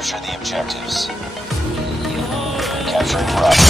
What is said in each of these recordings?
Capture the objectives. Capturing Bravo.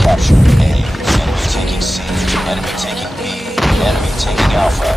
Capture A. Enemy taking C. Enemy taking B. Enemy taking Alpha.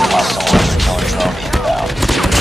Hostile hunter killer drone inbound.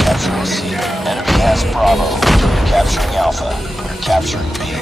Capturing C. Enemy has Bravo. Capturing Alpha. Capturing B.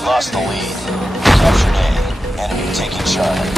Lost the lead. Captured A. Enemy taking Charlie.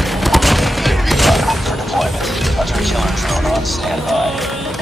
Recon for deployment. Hunter killer drone on standby.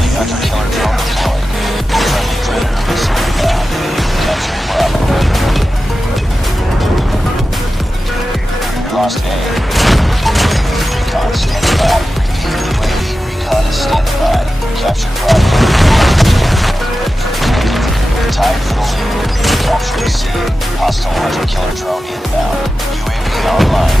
Hostile hunter killer drone inbound. UAV online.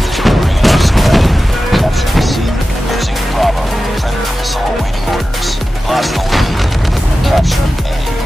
Squad. Losing Bravo. Missile awaiting orders. Captured A.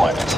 deployment.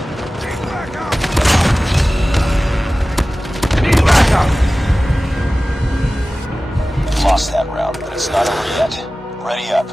Lost that round, but it's not over yet. Ready up.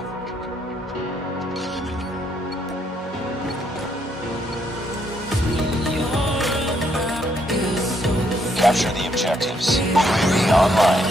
Capture the objectives. UAV online.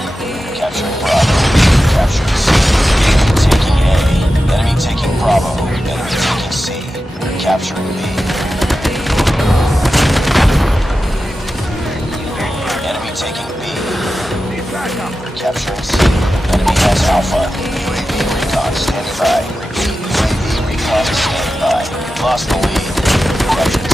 Capturing Bravo. Capturing C. Taking A. Enemy taking Bravo. Enemy taking C. Capturing B.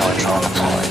Drone deployed.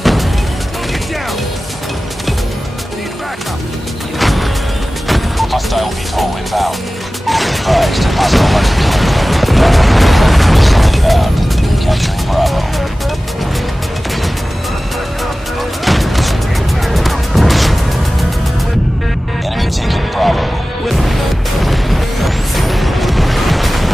Hostile VTOL inbound. Advised. Hostile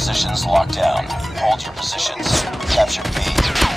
Positions locked down. Hold your positions. Capture B.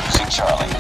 Losing Charlie.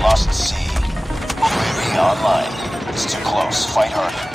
Lost C. UAV online. It's too close. Fight harder.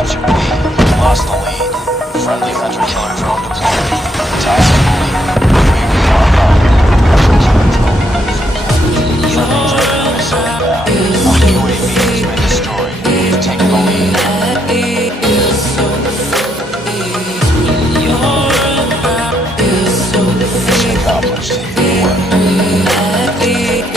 We Lost the lead. Friendly hunter killer drone deployed.